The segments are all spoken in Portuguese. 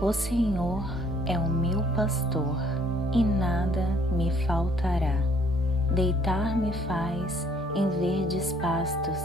O Senhor é o meu pastor e nada me faltará. Deitar-me faz em verdes pastos,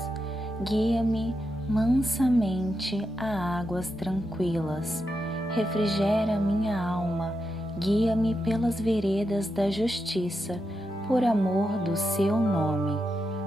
guia-me mansamente a águas tranquilas, refrigera minha alma, guia-me pelas veredas da justiça, por amor do seu nome.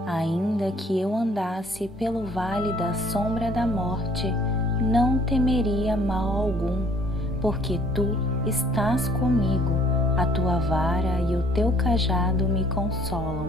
Ainda que eu andasse pelo vale da sombra da morte, não temeria mal algum, porque tu estás comigo, a tua vara e o teu cajado me consolam.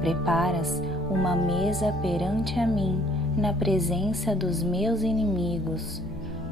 Preparas uma mesa perante a mim, na presença dos meus inimigos.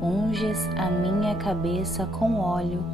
Unges a minha cabeça com óleo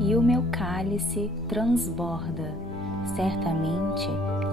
e o meu cálice transborda. Certamente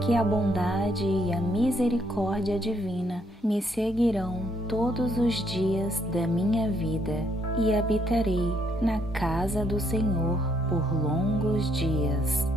que a bondade e a misericórdia divina me seguirão todos os dias da minha vida e habitarei na casa do Senhor por longos dias.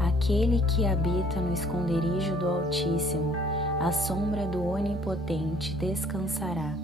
Aquele que habita no esconderijo do Altíssimo, à sombra do Onipotente descansará.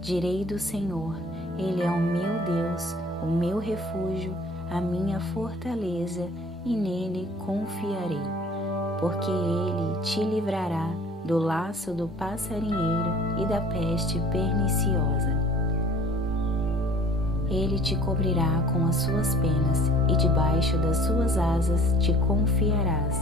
Direi do Senhor, Ele é o meu Deus, o meu refúgio, a minha fortaleza, e nele confiarei. Porque Ele te livrará do laço do passarinheiro e da peste perniciosa. Ele te cobrirá com as suas penas e debaixo das suas asas te confiarás.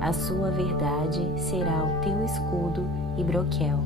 A sua verdade será o teu escudo e broquel.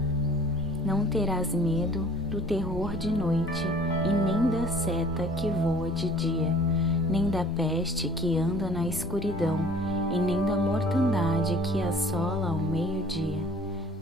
Não terás medo do terror de noite e nem da seta que voa de dia, nem da peste que anda na escuridão e nem da mortandade que assola ao meio-dia.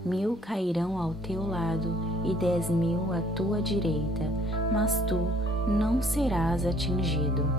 Mil cairão ao teu lado e dez mil à tua direita, mas tu não serás atingido.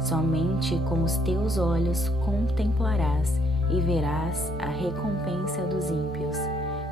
Somente com os teus olhos contemplarás e verás a recompensa dos ímpios.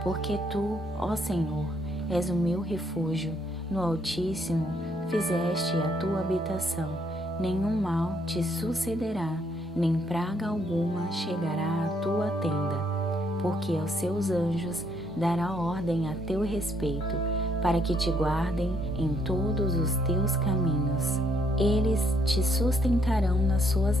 Porque tu, ó Senhor, és o meu refúgio, no Altíssimo fizeste a tua habitação. Nenhum mal te sucederá, nem praga alguma chegará à tua tenda. Porque aos seus anjos dará ordem a teu respeito para que te guardem em todos os teus caminhos. Eles te sustentarão nas suas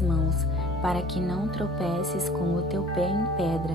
mãos, para que não tropeces com o teu pé em pedra.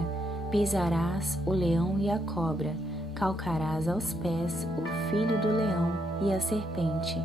Pisarás o leão e a cobra, calcarás aos pés o filho do leão e a serpente,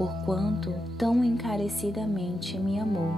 porquanto tão encarecidamente me amou.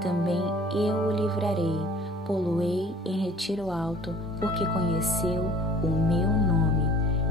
Também eu o livrarei, poluei em retiro alto, porque conheceu o meu nome.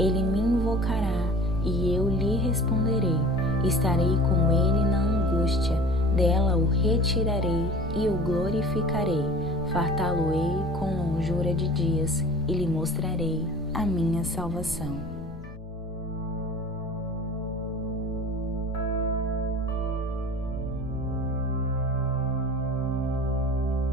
Ele me invocará e eu lhe responderei. Estarei com ele na angústia, dela o retirarei e o glorificarei. Fartá-lo-ei com longura de dias e lhe mostrarei a minha salvação.